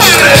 Yeah.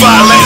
violent.